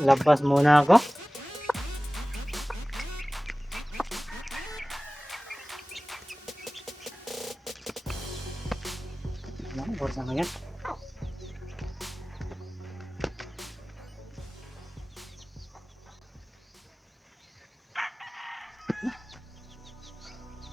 Labas muna ako. Ano, oras na ngayon?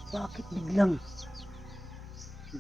Bakit biglang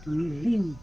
dumilim?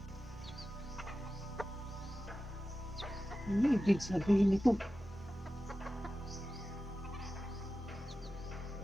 Ano ibig sabihin nito?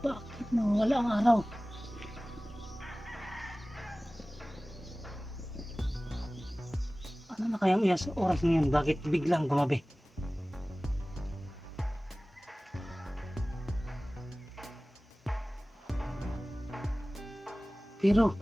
Bakit nawala ang araw? Ano na kayang iya sa oras ngayon? Bakit biglang gumabi? Pero,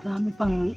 marami pang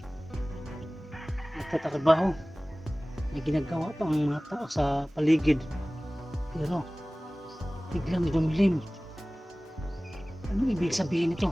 nagtatrabaho. May ginagawa pang mga tao sa paligid. Pero, biglang dumilim. Ano ibig sabihin nito?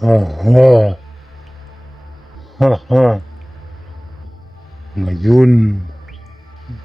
Aha. Haha. Ngayon,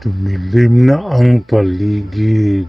dumilim na ang paligid.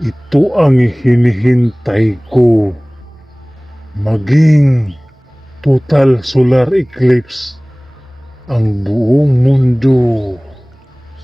Ito ang hinihintay ko. Maging total solar eclipse ang buong mundo.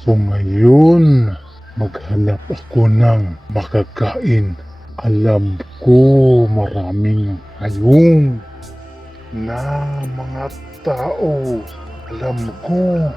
So ngayon, maghanap ako ng makakain. Alam ko maraming hayong na mga tao. Alam ko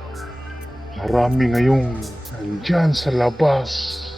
marami ngayong nandyan sa labas.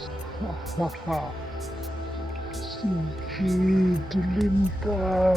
Sige, dilim pa.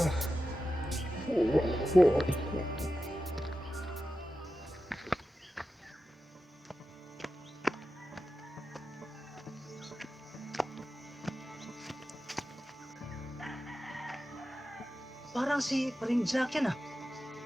Parang si Paring Jack yan ah.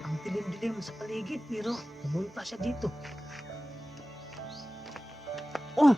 Ang dilim-dilim sa paligid pero pumunta siya dito. Oh!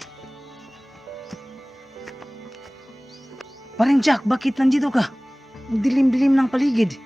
Paring Jack, bakit nandito ka? Ang dilim-dilim ng paligid.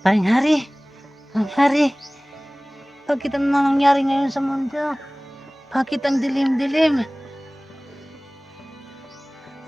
Paring Hari! Paring Hari! Bakit ano na nangyari ngayon sa mundo? Bakit ang dilim-dilim?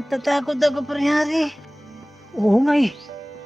Natatakot ako, Paring Hari. Oo nga eh.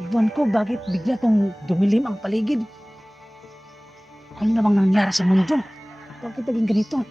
Iwan ko bakit bigla tong dumilim ang paligid. Ano na bang nangyari sa mundo? Bakit naging ganito?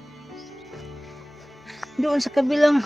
Doon sa kabilang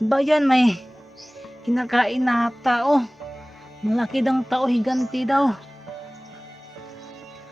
bayan may kinakain na tao. Malaki dang tao, higanti daw.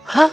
Ha?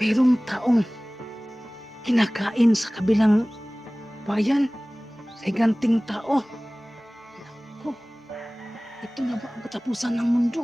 Mayroong taong kinakain sa kabilang bayan? Sa higanting tao? Naku, ito na ba ang katapusan ng mundo?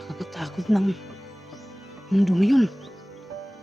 Nakakatakot ng mundo ngayon.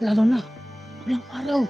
Lalo na, walang araw.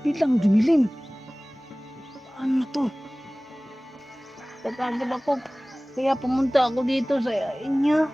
Biglang dumilim. Paano na to? Tatagod ako. Kaya pumunta ako dito sa inyo.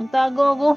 Magtago ako.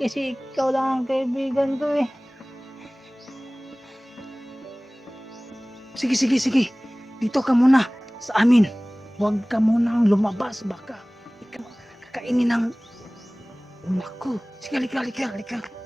Kasi ikaw lang ang kaibigan ko eh. Sige, sige, sige. Dito ka muna sa amin. Huwag ka munang lumabas. Baka ikaw kakainin ng ko. Sige, halika, halika, halika.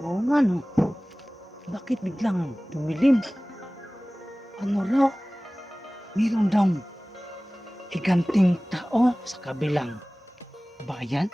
Oo nga no. Bakit biglang dumilim? Ano raw? Meron daw higanting tao sa kabilang bayan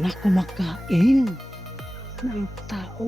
na kumakain ng tao.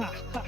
Ha, ha.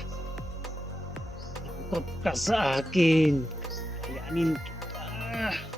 Takot ka sa akin. Kayanin kita.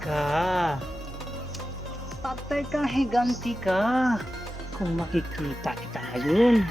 Ka? Patay ka, higanti ka. Kung makikita kita ngayon.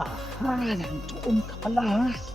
Aha, nandoon ka pala ha.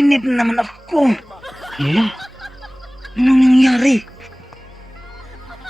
Nanaginip na naman ako. Hala? Anong nangyari?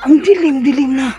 Ang dilim-dilim na.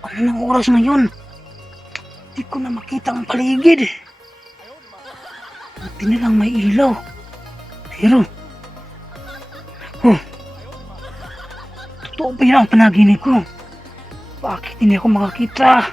Ano ng oras ngayon? Hindi ko na makita ang paligid. Buti na lang may ilaw. Pero, ako, totoo ba yan ang panaginip ko? Bakit hindi ako makakita?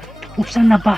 Katapusan na ba?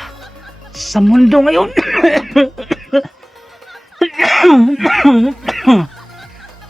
sa mundo ngayon.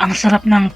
ang sarap ng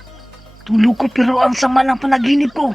tulog ko pero ang sama ng panaginip ko.